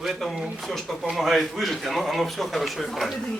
Поэтому все, что помогает выжить, оно, оно все хорошо и правильно.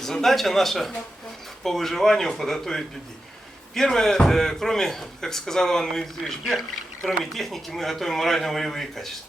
Задача наша по выживанию подготовить людей. Первое, э, кроме, как сказал Иван Дмитриевич Бех, кроме техники мы готовим морально-волевые качества.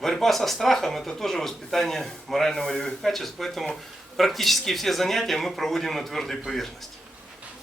Борьба со страхом – это тоже воспитание морально-волевых качеств, поэтому практически все занятия мы проводим на твердой поверхности.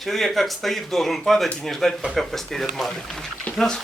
Человек как стоит, должен падать и не ждать, пока постелят маты. Раз,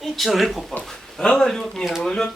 и человек упал. Гололед, не гололед,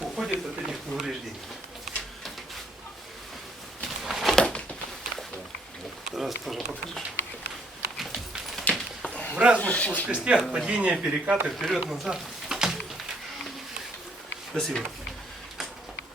уходит от этих повреждений. Раз тоже покажешь. В разных плоскостях падения, перекаты, вперед-назад. Спасибо.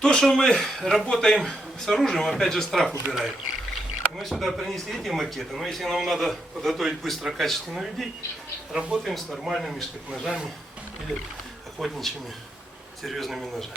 То, что мы работаем с оружием, опять же страх убираем. Мы сюда принесли эти макеты, но если нам надо подготовить быстро качественно людей, работаем с нормальными штык-ножами или охотничьими серьезными ножами.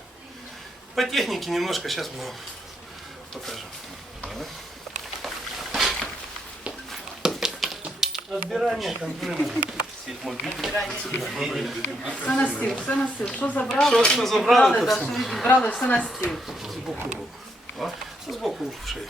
По технике немножко сейчас мы вам покажем. Отбирание, контроль. Все на стіл, все на стіл. Що забрали? Що- що забрали, то да, все. що відбрали, все на стіл. Сбоку руку. Сбоку в шею.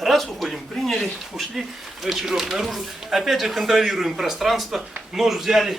Раз уходим, приняли, ушли, рычажок наружу. Опять же контролируем пространство. Нож взяли,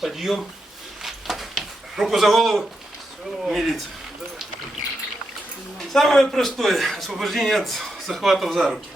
подъем. Руку за голову. Милиция. Самое простое освобождение от захватов за руки.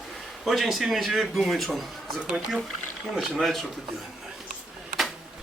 Очень сильный человек думает, что он захватил и начинает что-то делать.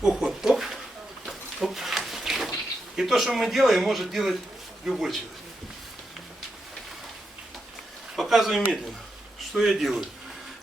Уход. Оп. Оп. И то, что мы делаем, может делать любой человек. Показываю медленно. Что я делаю?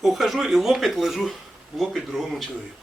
Ухожу и локоть ложу в локоть другому человеку.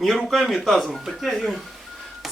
Не руками, тазом подтягиваем,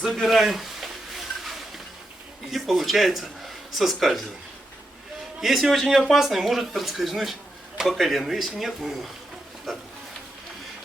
забираем. И получается соскальзывание. Если очень опасный, может проскользнуть по колену. Если нет, мы его так.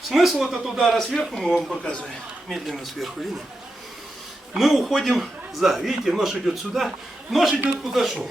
Смысл этот удара сверху мы вам показываем. Медленно сверху линия. Мы уходим за. Видите, нож идет сюда. Нож идет куда шел.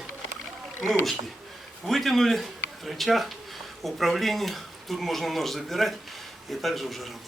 Мы ушли. Вытянули рычаг, управление. Тут можно нож забирать и также уже работать.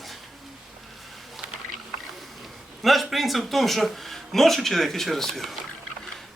Наш принцип в том, что нож у человека, еще раз сверху,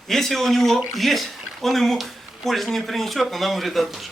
если у него есть, он ему пользы не принесет, но нам вреда тоже.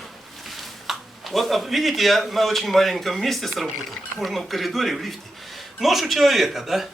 Вот а видите, я на очень маленьком месте сработал. Можно в коридоре, в лифте. Нож у человека, да?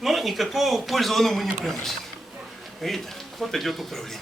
Но никакого пользы он ему не приносит. Видите? Вот идет управление.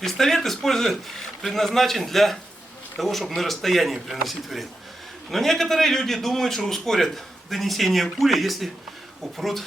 Пистолет использует, предназначен для того, чтобы на расстоянии приносить вред. Но некоторые люди думают, что ускорят донесение пули, если упрут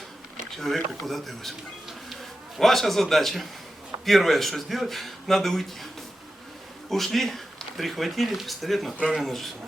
человека куда-то его сюда. Ваша задача, первое, что сделать, надо уйти. Ушли, прихватили, пистолет направлен на сюда.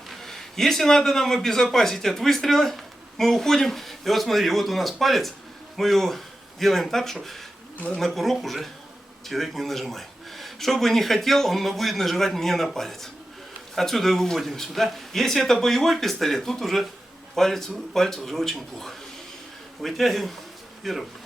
Если надо нам обезопасить от выстрела, мы уходим, и вот смотри, вот у нас палец, мы его делаем так, что на, курок уже человек не нажимает. Что бы не хотел, он будет нажимать мне на палец. Отсюда выводим сюда. Если это боевой пистолет, тут уже палец, пальцы уже очень плохо. Вытягиваем работаем.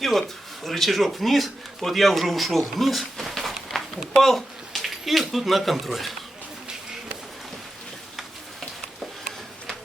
И вот рычажок вниз, вот я уже ушел вниз, упал, и тут на контроль.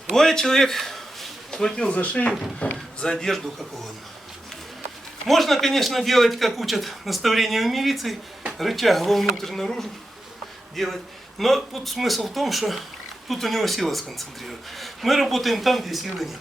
Бывает человек схватил за шею, за одежду, как угодно. Можно, конечно, делать, как учат наставления в милиции, рычаг вовнутрь наружу делать. Но тут смысл в том, что тут у него сила сконцентрирована. Мы работаем там, где силы нет.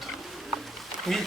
Видите?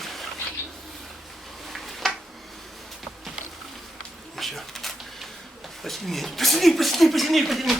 Еще. Посильнее. Посильнее, посильнее, посильнее, посильнее.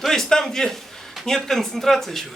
То есть там, где нет концентрации еще.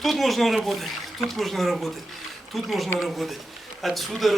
Тут можно работать, тут можно работать, тут можно работать. Отсюда.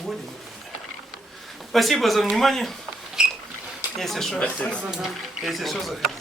Вводим. Спасибо за внимание. Если что, если что, заходите.